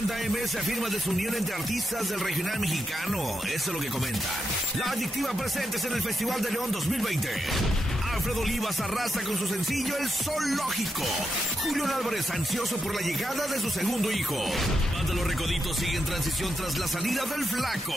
Banda MS afirma desunión entre artistas del regional mexicano. Eso es lo que comentan. La adictiva presentes en el Festival de León 2020. Alfredo Olivas arrasa con su sencillo El Sol Lógico. Julio Álvarez ansioso por la llegada de su segundo hijo. Banda Los Recoditos sigue en transición tras la salida del flaco.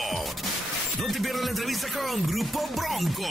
No te pierdas la entrevista con Grupo Bronco.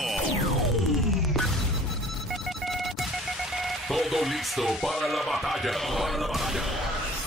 Todo listo para la batalla. Para la batalla.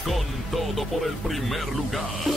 Con todo por el primer lugar. El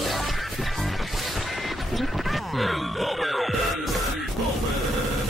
tope. El tope.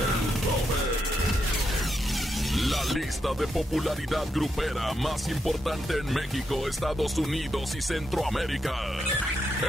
El tope. La lista de popularidad grupera más importante en México, Estados Unidos y Centroamérica.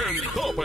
El tope.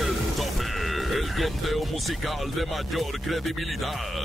El tope. El conteo musical de mayor credibilidad.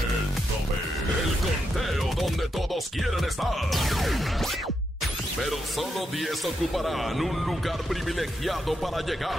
El tope. El conteo donde todos quieren estar. Pero solo 10 ocuparán un lugar privilegiado para llegar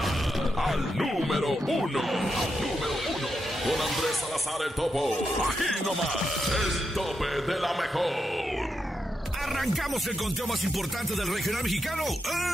al número uno. Al número uno. Con Andrés Salazar el Topo. Aquí nomás. El tope de la mejor. Arrancamos el conteo más importante del regional mexicano,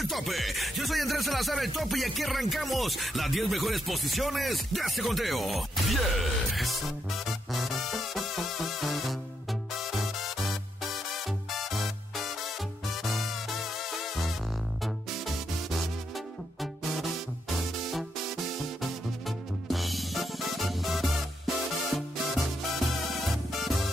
el tope. Yo soy Andrés Salazar, el tope, y aquí arrancamos las 10 mejores posiciones de este conteo. 10.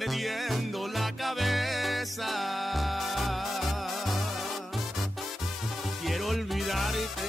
Perdiendo la cabeza. Quiero olvidarte,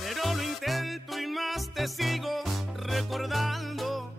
pero lo intento y más te sigo recordando.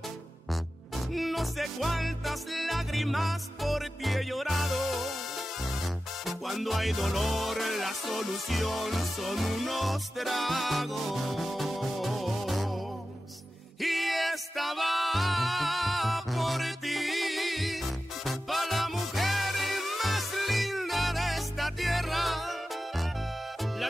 No sé cuántas lágrimas por ti he llorado. Cuando hay dolor, la solución son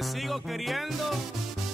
te sigo queriendo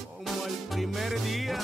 como el primer día.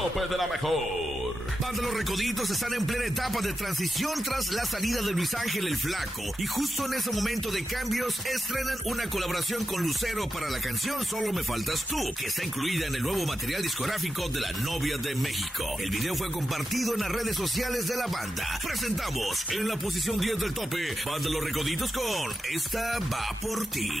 De la mejor. Banda Los Recoditos están en plena etapa de transición tras la salida de Luis Ángel el Flaco. Y justo en ese momento de cambios estrenan una colaboración con Lucero para la canción Solo Me Faltas Tú, que está incluida en el nuevo material discográfico de la novia de México. El video fue compartido en las redes sociales de la banda. Presentamos en la posición 10 del tope, Banda Los Recoditos con Esta va por ti.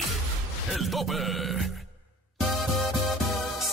El tope.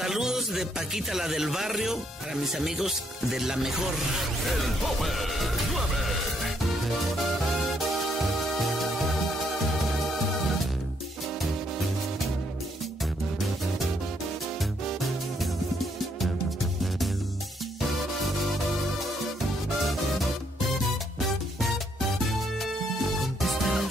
Saludos de Paquita la del barrio para mis amigos de la mejor. El tope 9.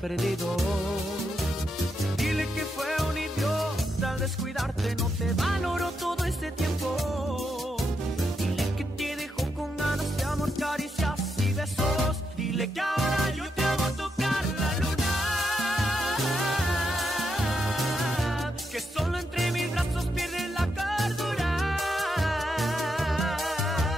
Perdido.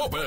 Tope.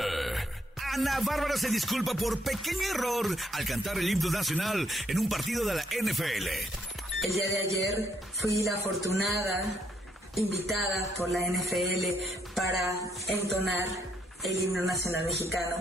Ana Bárbara se disculpa por pequeño error al cantar el himno nacional en un partido de la NFL. El día de ayer fui la afortunada invitada por la NFL para entonar el himno nacional mexicano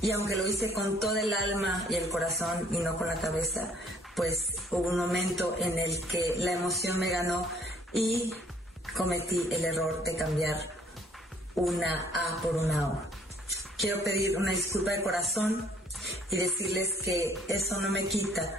y aunque lo hice con todo el alma y el corazón y no con la cabeza, pues hubo un momento en el que la emoción me ganó y cometí el error de cambiar una A por una O. Quiero pedir una disculpa de corazón y decirles que eso no me quita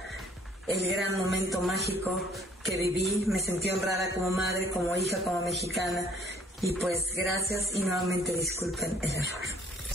el gran momento mágico que viví. Me sentí honrada como madre, como hija, como mexicana. Y pues gracias y nuevamente disculpen el error.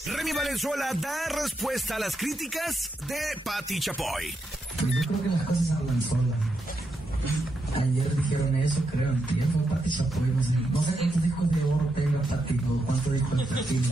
Remy Valenzuela da respuesta a las críticas de Patti Chapoy. Pues yo creo que las cosas hablan solas. Ayer dijeron eso, creo, en tiempo, Pati Chapoy, no sé, no sé cuántos discos de oro tenga Pati, o cuántos discos de platino.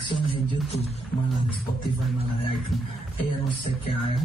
Reproducciones en YouTube, más las de Spotify, más de iTunes. Ella no sé qué haga.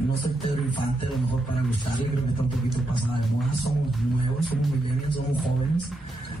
No soy Pedro Infante, a lo mejor para gustarle, creo que está un poquito pasada de moda. Somos nuevos, somos millennials, somos jóvenes,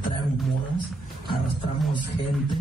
traemos modas, arrastramos gente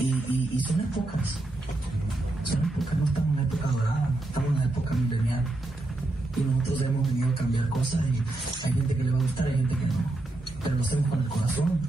y, y, son épocas. Son épocas, no estamos en la época dorada, estamos en la época milenial. y nosotros hemos venido a cambiar cosas y hay gente que le va a gustar, hay gente que no. Pero lo hacemos con el corazón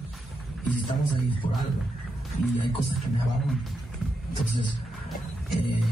y si estamos ahí es por algo y hay cosas que me abarman. Entonces, eh,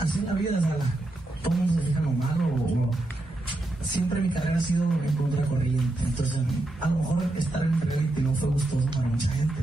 así en la vida, sea, todo el mundo se fija en lo malo o siempre mi carrera ha sido en contracorriente. Entonces, a lo mejor estar en reality no fue gustoso para mucha gente.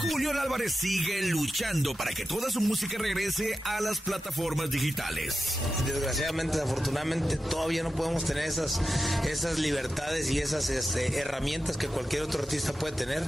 Julián Álvarez sigue luchando para que toda su música regrese a las plataformas digitales. Desgraciadamente, desafortunadamente, todavía no podemos tener esas, esas libertades y esas este, herramientas que cualquier otro artista puede tener.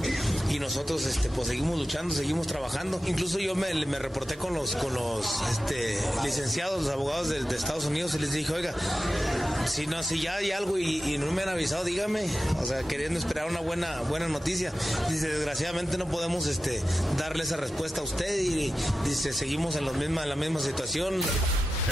Y nosotros este, pues seguimos luchando, seguimos trabajando. Incluso yo me, reporté con los, con los este, licenciados, los abogados de, Estados Unidos y les dije, oiga, si no, si ya hay algo y, y, no me han avisado, dígame. O sea, queriendo esperar una buena, buena noticia. Dice, desgraciadamente no podemos este, darle esa respuesta a usted y dice, seguimos en, los misma, en la misma situación.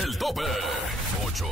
El tope 8.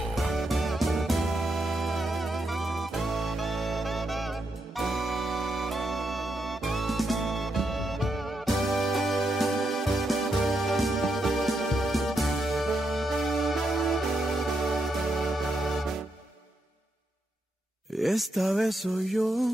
Esta vez soy yo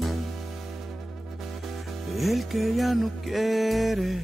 el que ya no quiere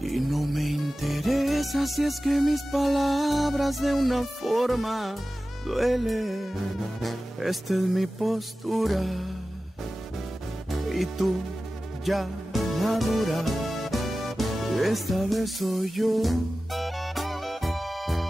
y no me interesa si es que mis palabras de una forma duelen. Esta es mi postura y tú ya madura. Esta vez soy yo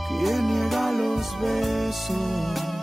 quien niega los besos.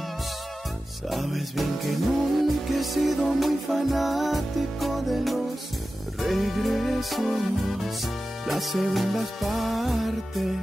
Sabes bien que nunca he sido muy fanático de los regresos. Las segundas partes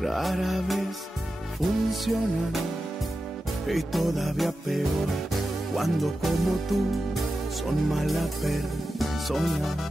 rara vez funcionan. Y todavía peor cuando como tú son mala persona.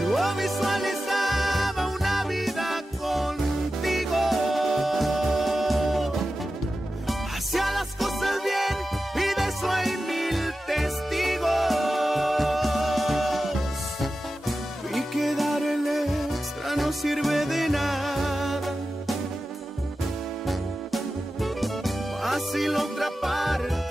Yo visualizaba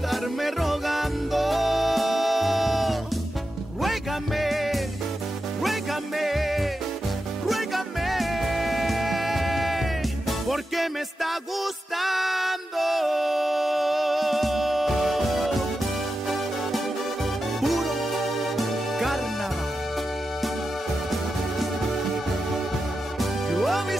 estarme rogando.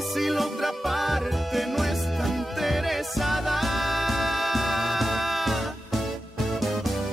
Así la otra parte no está interesada.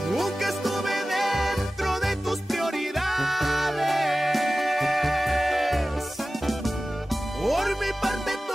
Nunca estuve dentro de tus prioridades. Por mi parte tú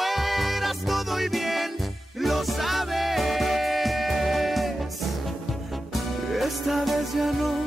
eras todo y bien, lo sabes. Esta vez ya no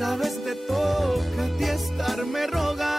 Esta vez te toca a ti estarme rogando.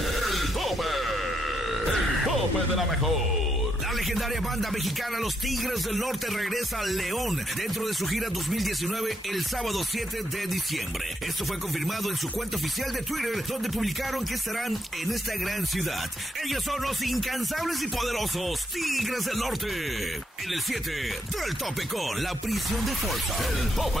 Banda mexicana Los Tigres del Norte regresa al León dentro de su gira 2019 el sábado 7 de diciembre. Esto fue confirmado en su cuenta oficial de Twitter, donde publicaron que estarán en esta gran ciudad. Ellos son los incansables y poderosos Tigres del Norte. En el 7 del tope con la prisión de fuerza. El tope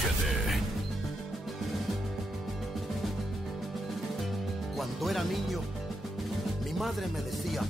7. Cuando era niño, mi madre me decía,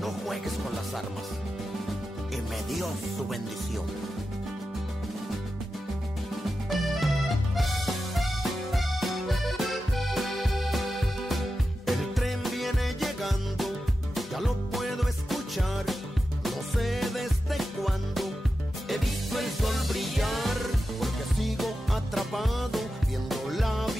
no juegues con las armas. Y me dio su bendición.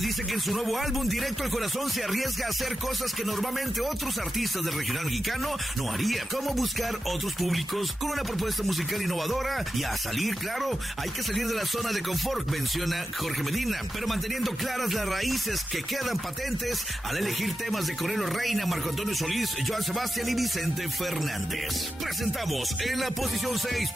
Dice que en su nuevo álbum Directo al Corazón se arriesga a hacer cosas que normalmente otros artistas del regional mexicano no harían, como buscar otros públicos con una propuesta musical innovadora y a salir, claro, hay que salir de la zona de confort, menciona Jorge Medina, pero manteniendo claras las raíces que quedan patentes al elegir temas de Corelo Reina, Marco Antonio Solís, Joan Sebastián y Vicente Fernández. Presentamos en la posición 6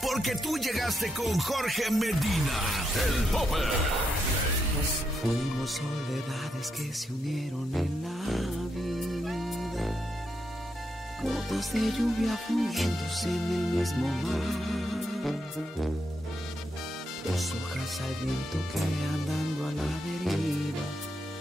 porque tú llegaste con Jorge Medina. El tope. Soledades que se unieron en la vida, gotas de lluvia fundiéndose en el mismo mar. Dos hojas al viento que andando a la deriva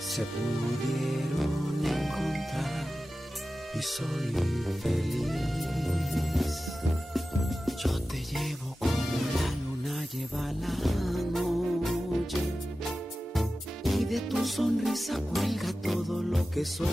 se pudieron encontrar y soy feliz. Yo te llevo como la luna lleva la sonrisa cuelga todo lo que soy.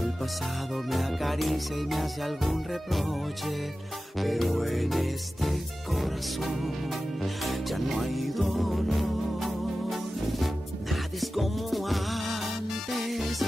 El pasado me acaricia y me hace algún reproche, pero en este corazón ya no hay dolor. Nada es como antes,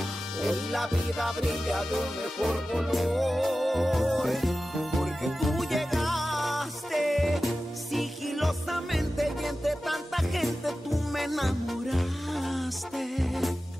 hoy la vida brilla de un mejor color, me enamoraste.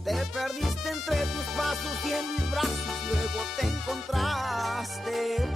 Te perdiste entre tus pasos y en mis brazos, luego te encontraste.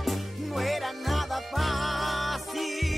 No era nada fácil.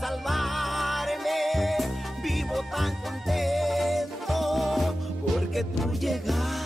Salvarme. Vivo tan contento porque tú llegaste.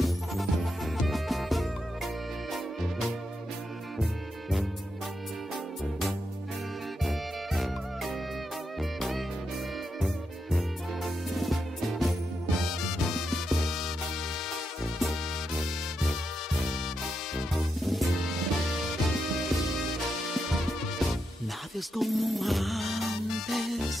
Como antes.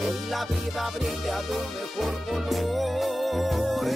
Hoy la vida brilla de un mejor color.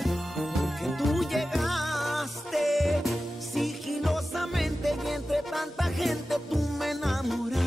Porque tú llegaste sigilosamente y entre tanta gente tú me enamoraste.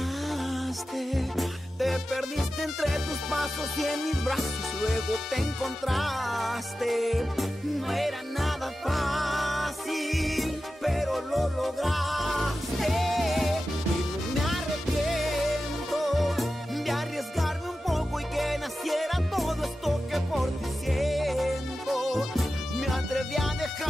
Te perdiste entre tus pasos y en mis brazos luego te encontraste. No era nada fácil, pero lo lograste.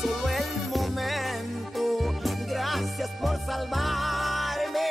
Solo el momento. Gracias por salvarme,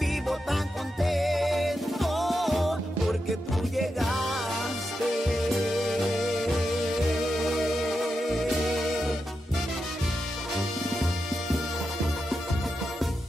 vivo tan contento porque tú llegaste.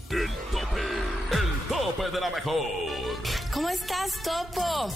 El tope, el tope de la mejor. ¿Cómo estás, Topo?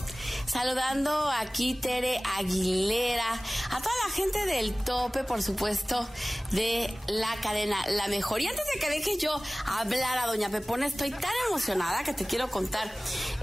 Saludando aquí Tere Aguilera, a toda la gente del tope, por supuesto, de la cadena La Mejor. Y antes de que deje yo hablar a Doña Pepona, estoy tan emocionada que te quiero contar.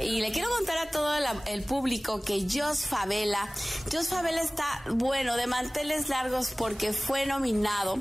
Y le quiero contar a todo la- el público que Jos Favela, Jos Favela está, bueno, de manteles largos porque fue nominado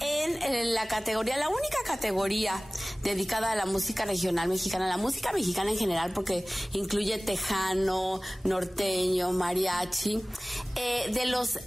en la categoría, la única categoría dedicada a la música regional mexicana, la música mexicana en general, porque incluye tejano, norteño, mariachi, eh, de los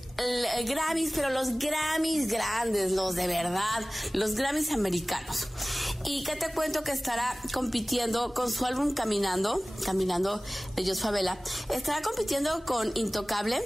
Grammys, pero los Grammys grandes, los de verdad, los Grammys americanos. Y que te cuento que estará compitiendo con su álbum Caminando, Caminando de Jos Favela, estará compitiendo con Intocable,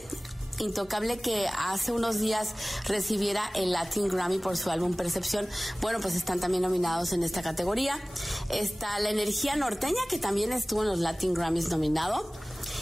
Intocable que hace unos días recibiera el Latin Grammy por su álbum Percepción. Bueno, pues están también nominados en esta categoría. Está La Energía Norteña, que también estuvo en los Latin Grammys nominado.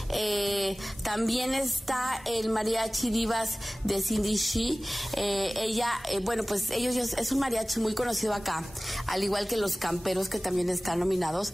Eh, también está el mariachi divas de Cindy She. Eh, ella, eh, bueno, pues ellos es un mariachi muy conocido acá, al igual que los camperos que también están nominados.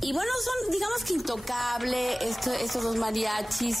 Y bueno, son, digamos que intocable, esto- estos dos mariachis,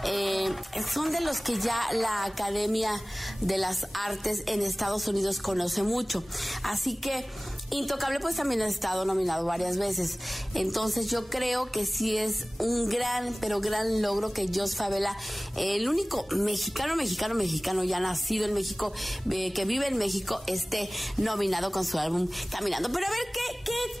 eh, son de los que ya la Academia de las Artes en Estados Unidos conoce mucho. Así que Intocable pues también ha estado nominado varias veces. Entonces yo creo que sí es un gran, pero gran logro que Jos Favela, el único mexicano, mexicano, mexicano ya nacido en México, eh, que vive en México, esté nominado con su álbum Caminando. Pero a ver, ¿qué, qué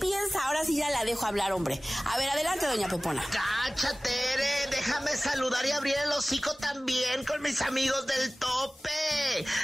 piensa? Ahora sí ya la dejo hablar, hombre. A ver, adelante, doña Pepona. Cacha, Tere, déjame saludar y abrir el hocico también con mis amigos del tope.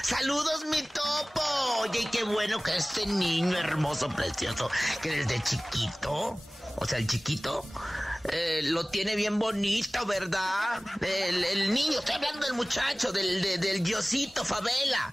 Saludos, mi topo. Oye, qué bueno que este niño hermoso, precioso, que desde chiquito, o sea, el chiquito, eh, lo tiene bien bonito, ¿verdad? El, niño, estoy hablando del muchacho, del, de- del Diosito Favela,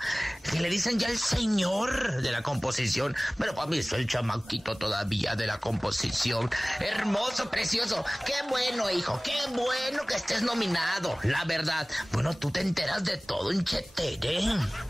que le dicen ya el señor de la composición. Pero para mí es el chamaquito todavía de la composición. Hermoso, precioso. Qué bueno, hijo, qué bueno que estés nominado, la verdad. Bueno, tú te enteras de todo en Chetere.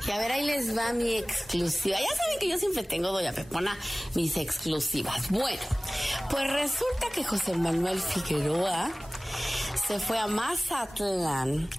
Y a ver, ahí les va mi exclusiva. Ya saben que yo siempre tengo, doña Pepona, mis exclusivas. Bueno, pues resulta que José Manuel Figueroa se fue a Mazatlán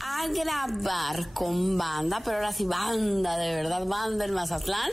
a grabar con banda, pero ahora sí banda, de verdad, banda en Mazatlán,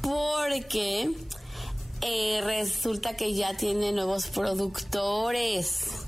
porque eh, resulta que ya tiene nuevos productores.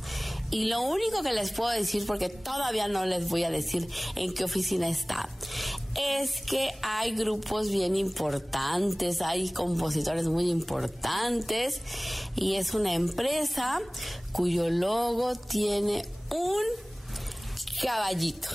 Y lo único que les puedo decir, porque todavía no les voy a decir en qué oficina está, es que hay grupos bien importantes, hay compositores muy importantes y es una empresa cuyo logo tiene un caballito.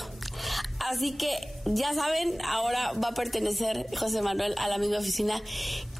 Así que ya saben, ahora va a pertenecer José Manuel a la misma oficina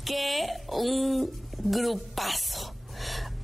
que un grupazo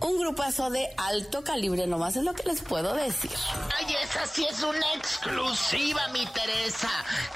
un grupazo de alto calibre, nomás es lo que les puedo decir. Ay, esa sí es una exclusiva, mi Teresa.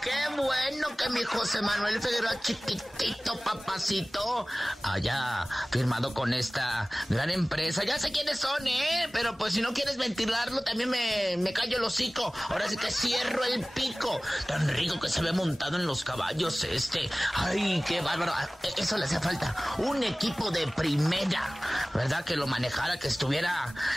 Qué bueno que mi José Manuel Figueroa chiquitito, papacito, haya firmado con esta gran empresa. Ya sé quiénes son, ¿eh? Pero pues si no quieres ventilarlo, también me, me callo el hocico. Ahora sí que cierro el pico. Tan rico que se ve montado en los caballos este. Ay, qué bárbaro. Ah, Eso le hacía falta. Un equipo de primera, ¿verdad? Que lo manejara, que estuviera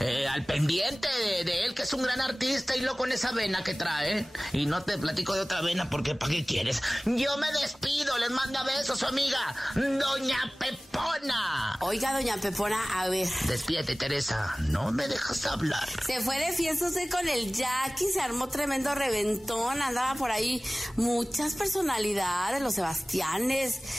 eh, al pendiente de, de él, que es un gran artista y lo con esa vena que trae. Y no te platico de otra vena porque ¿para qué quieres? Yo me despido, les manda besos su amiga, Doña Pepona. Oiga, doña Pepona, a ver. Despídete, Teresa. No me dejas hablar. Se fue de fiesta usted con el Jackie, se armó tremendo reventón, andaba por ahí muchas personalidades, los Sebastianes,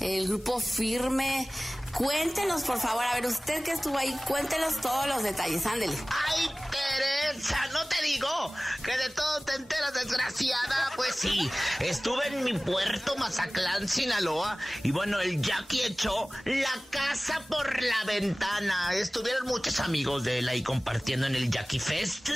el grupo Firme. Cuéntenos, por favor, a ver, usted que estuvo ahí, cuéntenos todos los detalles, ándele. ¡Ay, Teresa! No te digo que de todo te enteras, desgraciada. Pues sí, estuve en mi puerto Mazatlán, Sinaloa, y bueno, el Jackie echó la casa por la ventana. Estuvieron muchos amigos de él ahí compartiendo en el Jackie Fest.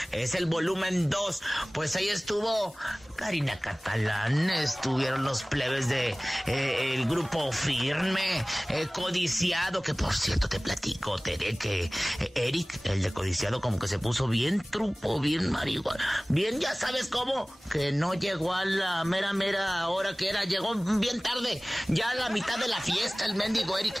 Es el volumen 2. Pues ahí estuvo Karina Catalán, estuvieron los plebes de eh, el grupo Firme, eh, Codiciado, que por cierto te platico, Tere, que eh, Eric, el de Codiciado, como que se puso bien trupo, bien marihuana, bien ya sabes cómo, que no llegó a la mera mera hora que era, llegó bien tarde, ya a la mitad de la fiesta el mendigo Eric,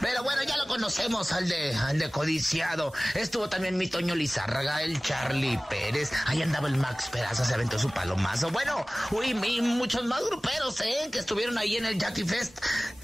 pero bueno, ya lo conocemos al de, al de Codiciado, estuvo también mi Toño Lizárraga, el Charlie Pérez, ahí andaba el Max Peraza, se aventó su palomazo, bueno, uy, y muchos más gruperos, ¿eh? Que estuvieron ahí en el Jackie Fest.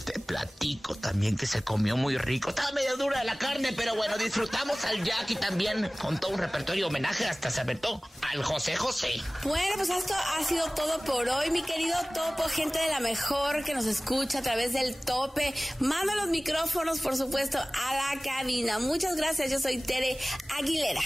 Te platico también que se comió muy rico. Estaba medio dura la carne, pero bueno, disfrutamos al Jackie también con todo un repertorio de homenaje. Hasta se aventó al José José. Bueno, pues esto ha sido todo por hoy, mi querido Topo, gente de la mejor que nos escucha a través del tope. Manda los micrófonos, por supuesto, a la cabina. Muchas gracias, yo soy Tere Aguilera.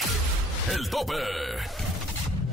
El tope.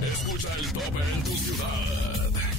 Escucha el tope en tu ciudad.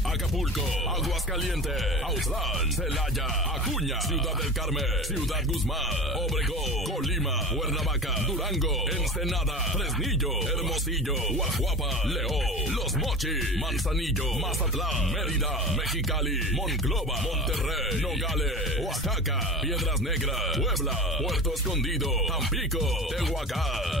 Acapulco, Aguascalientes, Austral, Celaya, Acuña, Ciudad del Carmen, Ciudad Guzmán, Obregón, Colima, Cuernavaca, Durango, Ensenada, Fresnillo, Hermosillo, Guajuapa, León, Los Mochis, Manzanillo, Mazatlán, Mérida, Mexicali, Monclova, Monterrey, Nogales, Oaxaca, Piedras Negras, Puebla, Puerto Escondido, Tampico, Tehuacán,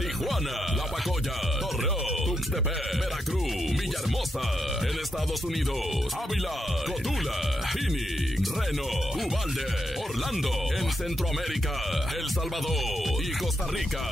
Tijuana, La Pacoya, Torreón, Tuxtepec, Veracruz, Villahermosa, en Estados Unidos, Ávila, Cotula, Phoenix, Reno, Ubalde, Orlando, en Centroamérica, El Salvador y Costa Rica.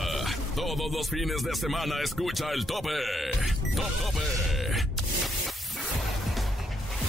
Todos los fines de semana escucha el tope. Top tope.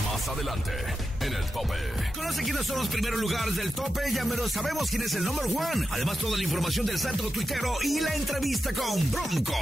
Más adelante, en el tope. Conoce quiénes son los primeros lugares del tope, ya menos sabemos quién es el number one. Además, toda la información del santo tuitero y la entrevista con Bronco.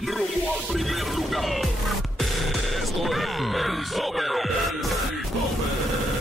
Rumbo al primer lugar. Esto es el tope. El tope.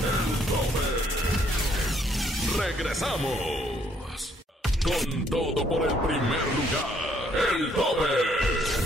El tope. Regresamos. Con todo por el primer lugar. El tope.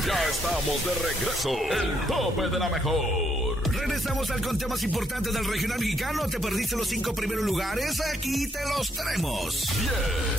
Ya estamos de regreso. El tope de la mejor. Regresamos al conteo más importante del regional mexicano. ¿Te perdiste los cinco primeros lugares? Aquí te los tenemos.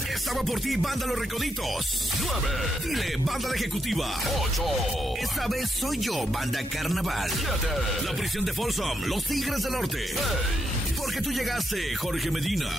10. Estaba por ti, Banda Los Recoditos. 9. Dile, Banda La Ejecutiva. 8. Esta vez soy yo, Banda Carnaval. 7. La prisión de Folsom, Los Tigres del Norte. 6. Porque tú llegaste, Jorge Medina.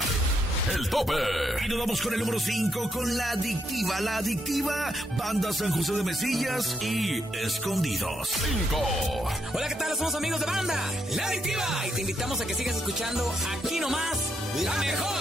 El tope. Y nos vamos con el número 5, con la adictiva, la adictiva, Banda San José de Mesillas y Escondidos. 5. Hola, ¿qué tal? Somos amigos de banda, La Adictiva, y te invitamos a que sigas escuchando aquí nomás, La Mejor.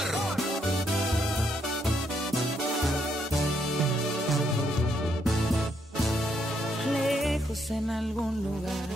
lejos en algún lugar,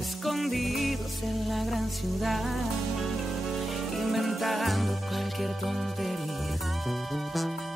escondidos en la gran ciudad, inventando cualquier tontería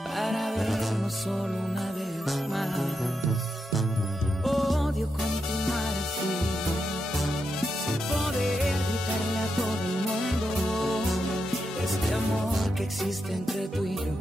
para vernos solo una vez más. Odio continuar así, sin poder gritarle a todo el mundo este amor que existe entre tú y yo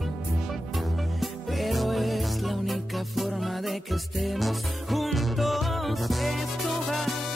pero es la única forma de que estemos juntos. Esto va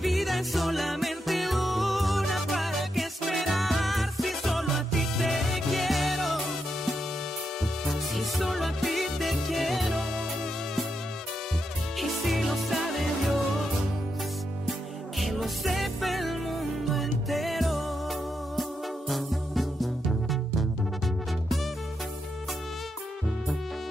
vida es solamente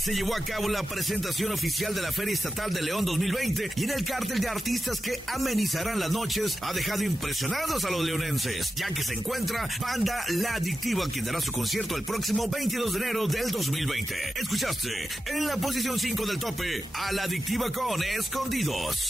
se llevó a cabo la presentación oficial de la Feria Estatal de León 2020 y en el cártel de artistas que amenizarán las noches ha dejado impresionados a los leonenses, ya que se encuentra Banda La Adictiva, quien dará su concierto el próximo 22 de enero del 2020. Escuchaste en la posición 5 del tope a La Adictiva con Escondidos.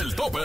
El tope.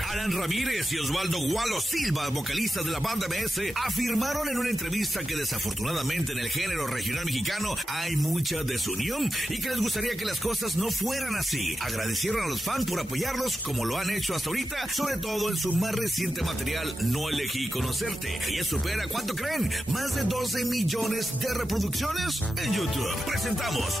Alan Ramírez y Osvaldo Gualo Silva, vocalistas de la banda MS, afirmaron en una entrevista que desafortunadamente en el género regional mexicano hay mucha desunión y que les gustaría que las cosas no fueran así. Agradecieron a los fans por apoyarlos como lo han hecho hasta ahorita, sobre todo en su más reciente material No elegí conocerte. Y eso supera, ¿cuánto creen? Más de 12 millones de reproducciones en YouTube. Presentamos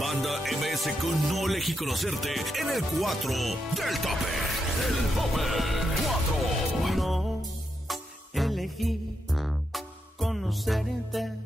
Banda MS con No elegí conocerte en el 4 del tope. El tope 4. No elegí conocerte.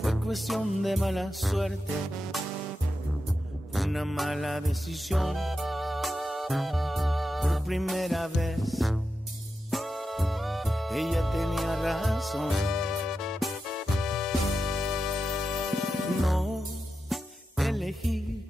Fue cuestión de mala suerte. Una mala decisión. Por primera vez. Ella tenía razón. No elegí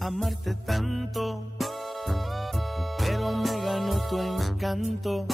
amarte tanto tu encanto.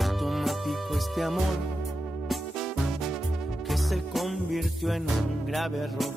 Automático este amor que se convirtió en un grave error.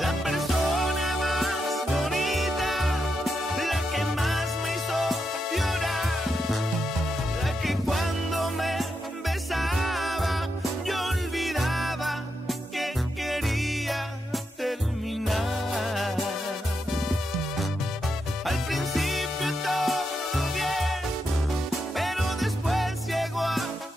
La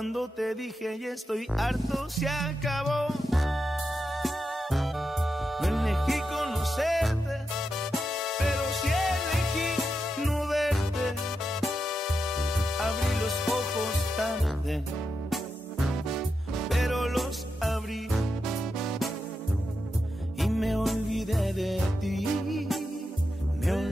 Cuando te dije ya estoy harto, se acabó.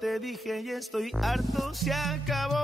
Te dije ya estoy harto, se acabó.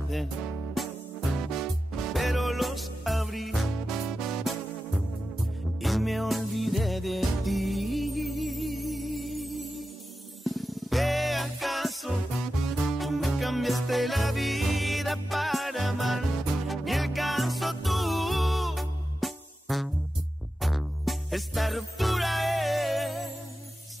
Esta ruptura es,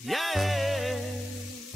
ya es,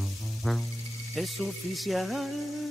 es oficial.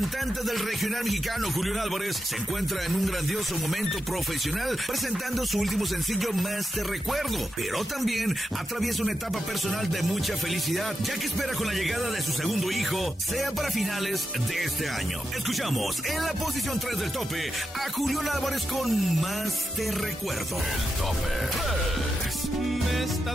Cantante del regional mexicano Julián Álvarez se encuentra en un grandioso momento profesional presentando su último sencillo Más te recuerdo, pero también atraviesa una etapa personal de mucha felicidad, ya que espera con la llegada de su segundo hijo sea para finales de este año. Escuchamos en la posición 3 del tope a Julián Álvarez con Más te recuerdo. El tope Me está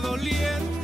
doliendo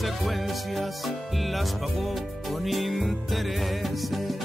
consecuencias las pagó con intereses.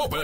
Tope.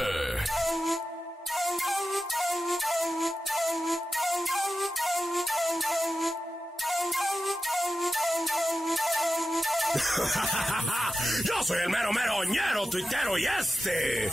Yo soy el mero mero ñero tuitero y este,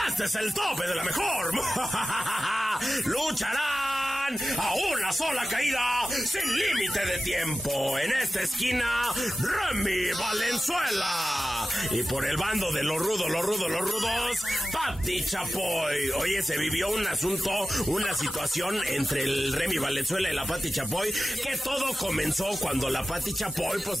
este es el tope de la mejor. Lucharán a una sola caída sin límite de tiempo. En esta esquina, Remy Valenzuela. Y por el bando de los rudos, los rudos, los rudos, Pati Chapoy. Oye, se vivió un asunto, una situación entre el Remy Valenzuela y la Pati Chapoy, que todo comenzó cuando la Pati Chapoy, pues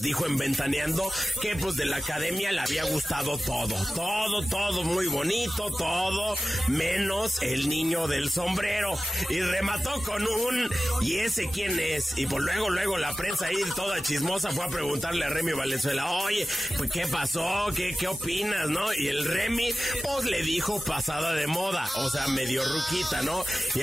dijo en Ventaneando que pues de la academia le había gustado todo. Todo, todo muy bonito, todo, menos el niño del sombrero. Y remató con un, ¿y ese quién es? Y pues luego, luego la prensa ahí toda chismosa fue a preguntarle a Remy Valenzuela, oye, pues qué pasó, qué, qué opinas, ¿no? Y el Remy, pues le dijo pasada de moda, o sea, medio ruquita, ¿no? Y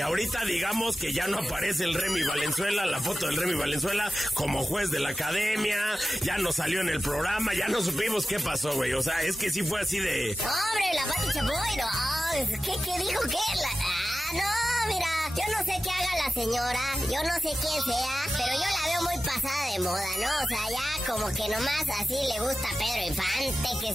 ahorita digamos que ya no aparece el Remy Valenzuela, la foto del Remy Valenzuela como juez de la academia, ya no salió en el programa, ya no supimos qué pasó, güey. O sea, es que sí fue así de... Hombre, la Pati Chapoy, no. ¿Qué, qué dijo qué? La- ah, no, mira, yo no sé qué haga la señora, yo no sé quién sea, pero yo la veo muy pasada de moda, ¿no? O sea, ya como que nomás así le gusta a Pedro Infante que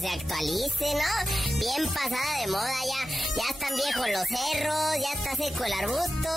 se actualice, ¿no? Bien pasada de moda, ya, ya están viejos los cerros, ya está seco el arbusto.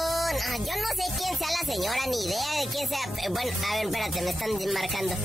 Yo no sé quién sea la señora, ni idea de quién sea. Eh, Bueno, a ver, espérate, me están marcando.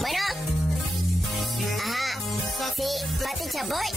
Bueno. Pati Chapoy.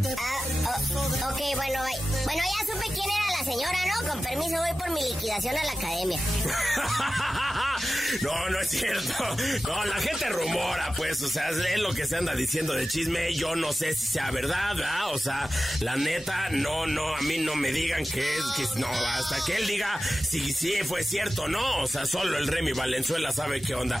Ah, oh, ok, bueno. Bueno, ya supe quién era la señora, ¿no? Con permiso, voy por mi liquidación a la academia. No, no es cierto. No, la gente rumora, pues, o sea, es lo que se anda diciendo de chisme. Yo no sé si sea verdad, ¿verdad? O sea, la neta, no, no, a mí no me digan que es, que no, hasta que él diga si sí fue cierto, no. O sea, solo el Remy Valenzuela sabe qué onda.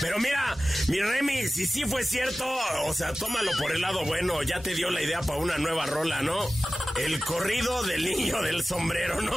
Pero mira, mi Remy, si sí fue cierto, o sea, tómalo por el lado bueno. Ya te dio la idea para una nueva rola, ¿no? El corrido del niño del sombrero, ¿no?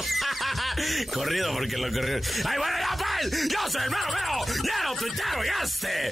corrido porque lo corrió. ¡Ay, bueno, ya pues! ¡Yo soy el mero, mero! ¡Ñero, tuitero y este!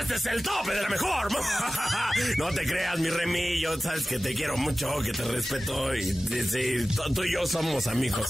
¡Este es el tope de la mejor! no te creas, mi Remy. Yo sabes que te quiero mucho, que te respeto y, y sí, tú- tú y yo somos amigos.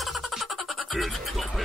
El tope,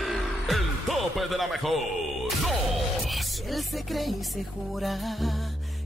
el tope de la mejor. Dos. Él se cree y se jura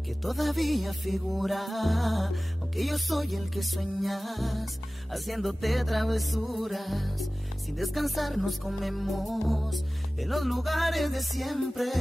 que todavía figura, aunque yo soy el que sueñas, haciéndote travesuras. Sin descansar nos comemos en los lugares de siempre.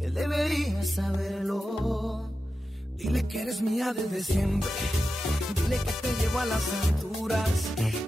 Él debería saberlo. Dile que eres mía desde siempre. Dile que te llevo a las alturas.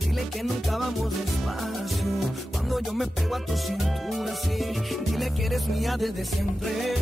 Dile que nunca vamos despacio. Cuando yo me pego a tu cintura, sí. Dile que eres mía desde siempre.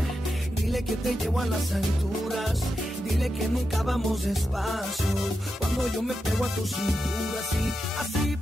Dile que te llevo a las alturas. Dile que nunca vamos despacio. Cuando yo me pego a tu cintura, sí. Así,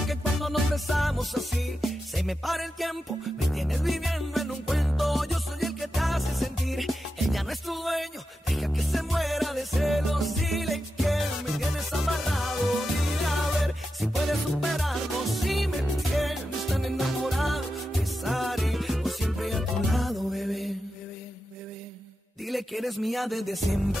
cuando nos besamos así, se me para el tiempo. Me tienes viviendo en un cuento. Yo soy el que te hace sentir. Ella no es tu dueño. Deja que se muera de celos. Dile que me tienes amarrado. Dile a ver si puedes superarlo. Si me tienes tan enamorado. Que estaré por siempre a tu lado, bebé. bebé, bebé. Dile que eres mía desde siempre.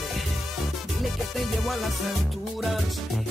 Dile que te llevo a las alturas.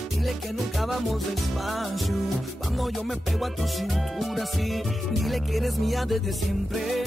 Dile que nunca vamos despacio. Cuando yo me pego a tu cintura, sí. Dile que eres mía desde siempre.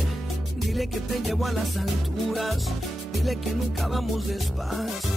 Dile que te llevo a las alturas. Dile que nunca vamos despacio.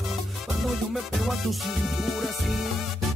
Cuando yo me pego a tu cintura, sí.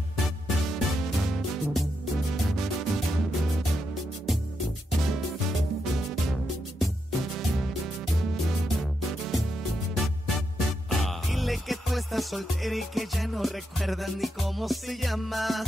Soltera y que ya no recuerdas ni cómo se llama.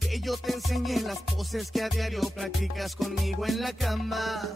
Que yo te enseñé las poses que a diario practicas conmigo en la cama.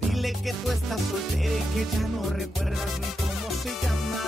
Dile que tú estás soltera y que ya no recuerdas ni cómo se llama.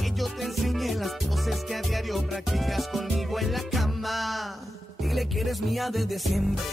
Que yo te enseñé las poses que a diario practicas conmigo en la cama. Dile que eres mía desde siempre.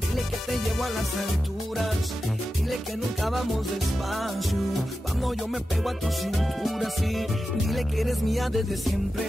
Dile que te llevo a las alturas. Dile que nunca vamos despacio. Cuando yo me pego a tu cintura. Eres mía desde siempre.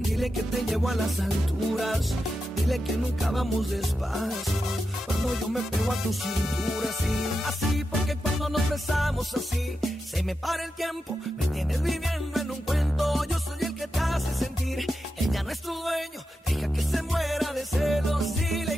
Dile que te llevo a las alturas. Dile que nunca vamos despacio. Cuando yo me pego a tu cintura, sí. Así, porque cuando nos besamos así, se me para el tiempo. Me tienes viviendo en un cuento. Yo soy el que te hace sentir. Ella no es tu dueño. Deja que se muera de celos. Dile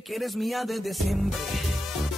Dile que eres mía desde siempre.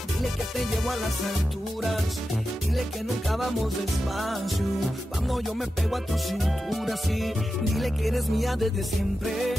Dile que te llevo a las alturas. Dile que nunca vamos despacio. Cuando yo me pego a tu cintura, sí. Dile que eres mía desde siempre.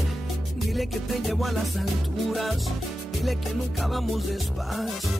Dile que te llevo a las alturas. Dile que nunca vamos despacio.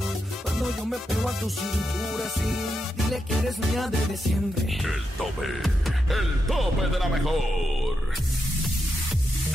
Cuando yo me pego a tu cintura, sí. Dile que eres mía desde siempre. El tope, el tope de la mejor.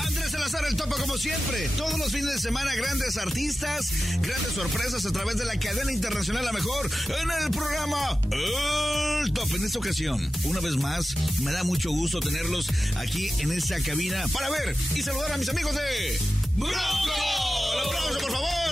Andrés Salazar, el topo como siempre. Todos los fines de semana, grandes artistas, grandes sorpresas a través de la cadena internacional La Mejor en el programa El Top. En esta ocasión, una vez más, me da mucho gusto tenerlos aquí en esta cabina para ver y saludar a mis amigos de Bronco. ¡Un aplauso, por favor!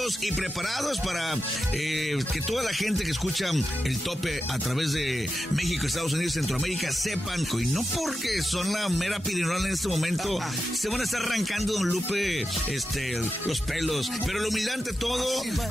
Listos y preparados para eh, que toda la gente que escucha el tope a través de México, Estados Unidos, Centroamérica sepan y no porque son la mera pirinola en este momento se van a estar arrancando Don Lupe este, los pelos, pero lo humildad ante todo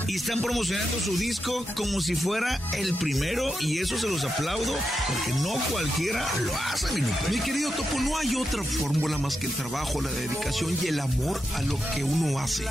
y están promocionando su disco como si fuera el primero y eso se los aplaudo porque no cualquiera lo hace, mi Lupe. Mi querido Topo, no hay otra fórmula más que el trabajo, la dedicación y el amor a lo que uno hace.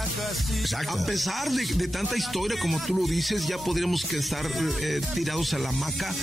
Exacto. A pesar de, de tanta historia, como tú lo dices, ya podríamos que estar eh, tirados a la hamaca.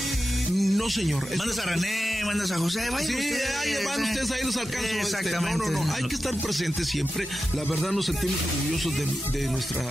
No, señor. Mandas a René, mandas a José, vayan Sí, ustedes, ahí van eh. ustedes, ahí los alcanzo. este, Exactamente. no, no, no. Hay que estar presentes siempre. La verdad nos sentimos orgullosos de, de nuestra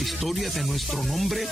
historia, de nuestro nombre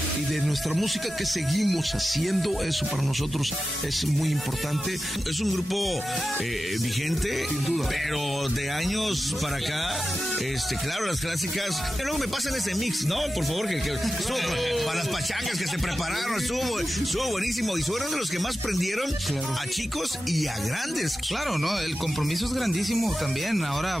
y de nuestra música que seguimos haciendo. Eso para nosotros es muy importante. Es un grupo eh, vigente, pero de años para acá, este, claro, las clásicas. Y luego me pasan ese mix, ¿no? Por favor, que, que estuvo para las pachangas que se prepararon, estuvo, estuvo buenísimo. Y fueron de los que más prendieron a chicos y a grandes. Claro, ¿no? El compromiso es grandísimo también. Ahora,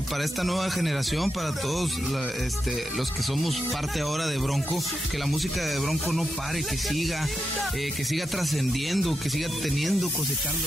para esta nueva generación, para todos este, los que somos parte ahora de Bronco, que la música de Bronco no pare, que siga, eh, que siga trascendiendo, que siga teniendo, cosechando.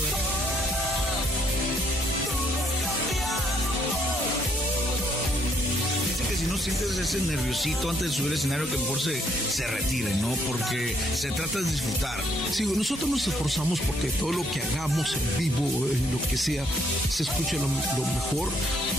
Si no sientes ese nerviosito antes de subir al escenario, que mejor se, se retire, ¿no? Porque se trata de disfrutar. Sí, nosotros nos esforzamos porque todo lo que hagamos en vivo, en lo que sea, se escuche lo, lo mejor.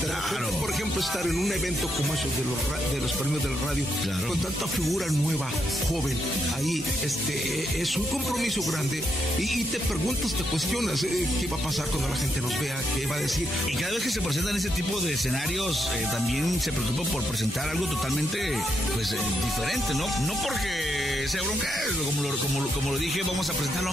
De repente, por ejemplo, estar en un evento como esos de los, de los premios del radio, con tanta figura nueva, joven, ahí este, eh, es un compromiso grande y, y te preguntas, te cuestionas eh, qué va a pasar cuando la gente nos vea, qué va a decir. Y cada vez que se presentan ese tipo de escenarios, eh, también se preocupa por presentar algo totalmente pues, eh, diferente, ¿no? No porque sea bronca, como lo, como, como lo dije, vamos a presentar lo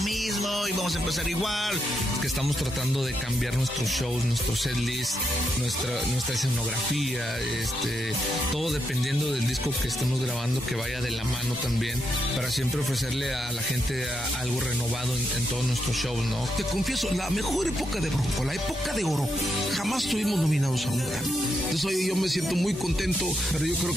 mismo y vamos a empezar igual. que estamos tratando de cambiar nuestros shows, nuestro set list, nuestra, nuestra escenografía, este, todo dependiendo del disco que estemos grabando, que vaya de la mano también, para siempre ofrecerle a la gente algo renovado en, todos nuestros shows, ¿no? Te confieso, la mejor época de Bronco, la época de oro, jamás estuvimos nominados a un Grammy. Entonces yo me siento muy contento, pero yo creo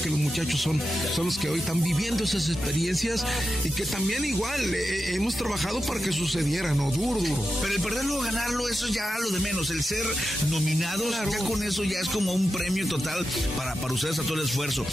que los muchachos son, son los que hoy están viviendo esas experiencias y que también igual eh, hemos trabajado para que sucediera, ¿no? Duro, duro. Pero el perderlo o ganarlo, eso es ya lo de menos. El ser nominados, ya con eso ya es como un premio total para, para ustedes a todo el esfuerzo.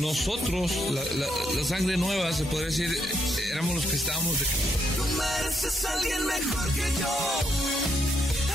Nosotros, la, la- la sangre nueva, se podría decir, eh, éramos los que estábamos de... Tú mereces a alguien mejor que yo.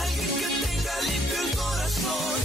Alguien que tenga limpio el corazón.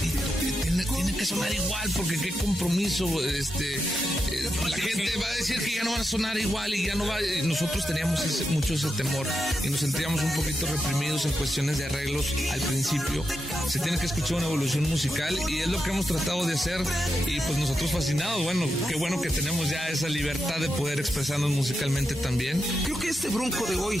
Tiene, que sonar igual porque qué compromiso este eh, la gente va a decir que ya no van a sonar igual y ya no va nosotros teníamos mucho ese temor y nos sentíamos un poquito reprimidos en cuestiones de arreglos al principio. Se tiene que escuchar una evolución musical y es lo que hemos tratado de hacer y pues nosotros fascinados. Bueno qué bueno que tenemos ya esa libertad de poder expresarnos musicalmente también. Creo que este Bronco de hoy,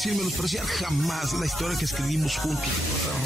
sin menospreciar jamás la historia que escribimos juntos,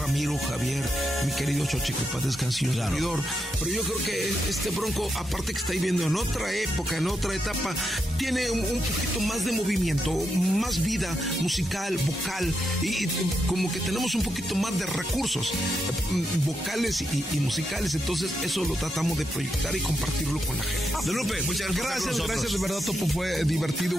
Ramiro, Javier, mi querido Chochi, que para descanse y un servidor. Pero yo creo que este Bronco, aparte que está viviendo en otra época, en otra etapa, tiene un, un poquito más de movimiento, más vida musical, vocal, y, y como que tenemos un poquito más de recursos eh, vocales y, y musicales. Entonces, eso lo tratamos de proyectar y compartirlo con la gente. Don Lupe, muchas gracias. Gracias, de verdad, Topo, fue divertido,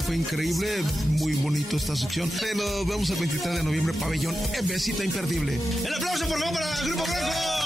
fue increíble, muy bonito esta sección. Nos vemos el 23 de noviembre, pabellón, en besita imperdible. El aplauso, por favor, para el Grupo Blanco.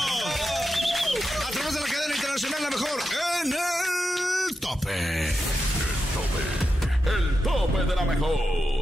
De la cadena internacional, la mejor en el tope. El tope de la mejor.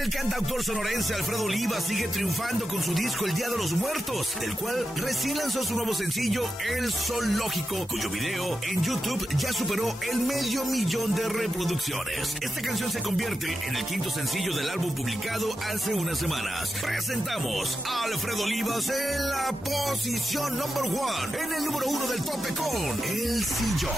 El cantautor sonorense Alfredo Oliva sigue triunfando con su disco El Día de los Muertos, del cual recién lanzó su nuevo sencillo El Sol Lógico, cuyo video en YouTube ya superó el medio millón de reproducciones. Esta canción se convierte en el quinto sencillo del álbum publicado hace unas semanas. Presentamos a Alfredo Olivas en la posición number one, en el número uno del tope con El Sillón.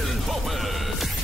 El tope.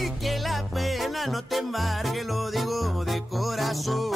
Y que la pena no te embargue, lo digo de corazón.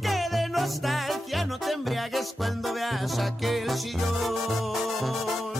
Que de nostalgia no te embriagues cuando veas aquel sillón.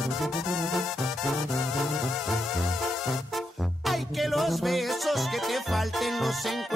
Hay que los besos que te falten los encuentres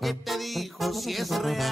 que te dijo si es real.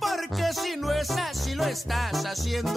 Porque si no es así lo estás haciendo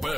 tope.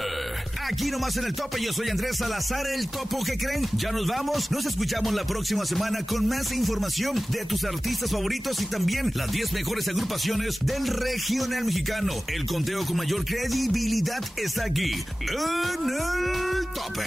Aquí nomás en el tope, yo soy Andrés Salazar, el topo que creen. Ya nos vamos, nos escuchamos la próxima semana con más información de tus artistas favoritos y también las 10 mejores agrupaciones del regional mexicano. El conteo con mayor credibilidad está aquí, en el tope.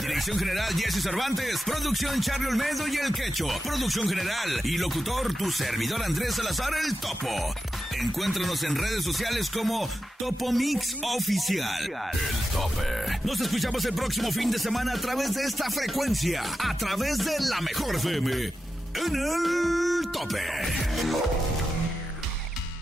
Dirección General Jesse Cervantes, Producción Charlie Olmedo y El Quecho, Producción General y locutor tu servidor Andrés Salazar, el topo. Encuéntranos en redes sociales como Topo Mix Oficial. El tope. Nos escuchamos el próximo fin de semana a través de esta frecuencia, a través de la mejor FM, en el tope.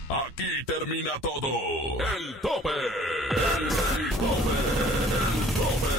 Aquí termina todo. El tope. El tope. El tope.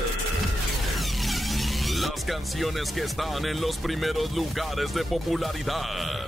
Las canciones que están en los primeros lugares de popularidad.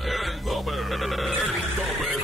El tope. El tope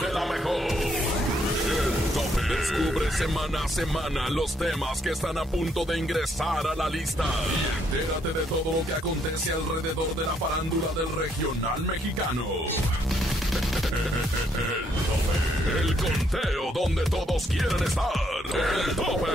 Descubre semana a semana los temas que están a punto de ingresar a la lista. Y entérate de todo lo que acontece alrededor de la farándula del regional mexicano. El tope. El conteo donde todos quieren estar. El tope.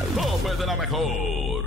El tope de la mejor.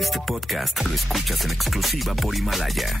Este podcast lo escuchas en exclusiva por Himalaya.